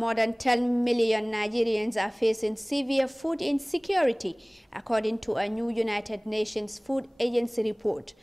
More than 10 million Nigerians are facing severe food insecurity, according to a new United Nations Food Agency report.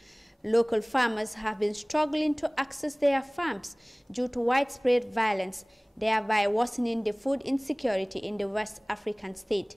Local farmers have been struggling to access their farms due to widespread violence, thereby worsening the food insecurity in the West African state.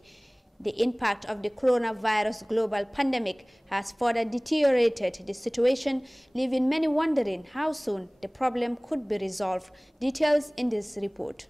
The impact of the coronavirus global pandemic has further deteriorated the situation, leaving many wondering how soon the problem could be resolved. Details in this report.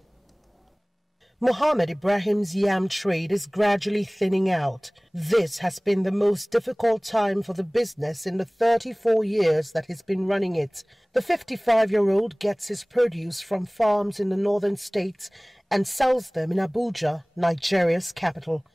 Mohammed Ibrahim's yam trade is gradually thinning out. This has been the most difficult time for the business in the 34 years that he's been running it. The 55-year-old gets his produce from farms in the northern states and sells them in Abuja, Nigeria's capital.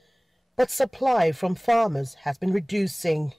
But supply from farmers has been reducing.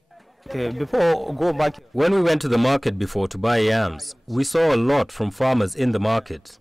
Okay, before go back, when we went to the market before to buy yams, we saw a lot from farmers in the market.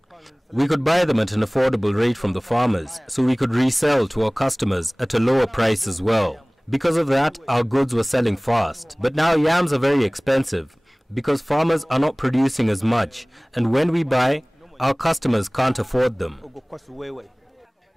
We could buy them at an affordable rate from the farmers, so we could resell to our customers at a lower price as well. Because of that, our goods were selling fast. But now yams are very expensive because farmers are not producing as much, and when we buy, our customers can't afford them.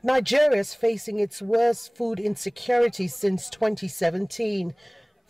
Nigeria is facing its worst food insecurity since 2017.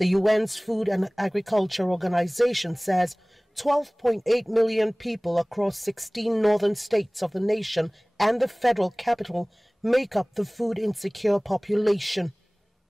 The UN's Food and Agriculture Organization says 12.8 million people across 16 northern states of the nation and the federal capital make up the food insecure population.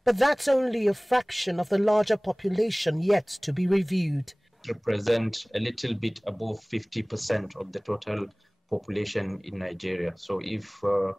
But that's only a fraction of the larger population yet to be reviewed. Represent a little bit above 50% of the total population in Nigeria. So if uh,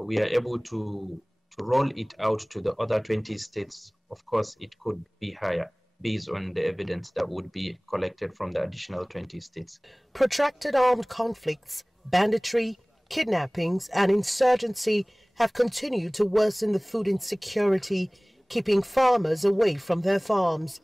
we are able to, to roll it out to the other 20 states, of course, it could be higher based on the evidence that would be collected from the additional 20 states. Protracted armed conflicts, banditry, kidnappings, and insurgency have continued to worsen the food insecurity, keeping farmers away from their farms.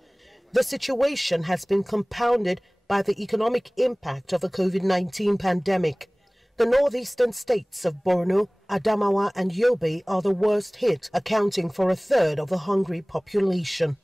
The situation has been compounded by the economic impact of the COVID 19 pandemic. The northeastern states of Borno, Adamawa, and Yobe are the worst hit, accounting for a third of the hungry population.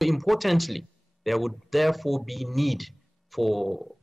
Importantly, there would therefore be need for,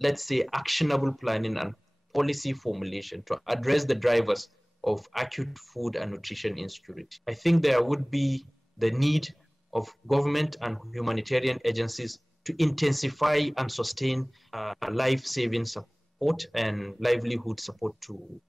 let's say, actionable planning and policy formulation to address the drivers of acute food and nutrition insecurity. I think there would be the need of government and humanitarian agencies to intensify and sustain uh, life-saving support and livelihood support to,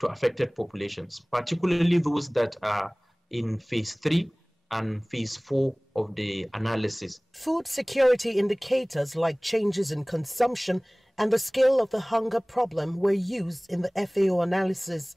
to affected populations, particularly those that are in phase three and phase four of the analysis. Food security indicators like changes in consumption and the scale of the hunger problem were used in the FAO analysis.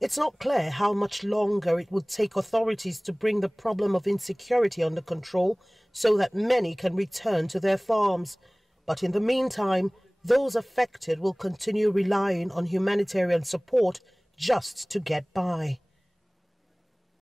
It's not clear how much longer it would take authorities to bring the problem of insecurity under control so that many can return to their farms. But in the meantime, those affected will continue relying on humanitarian support just to get by.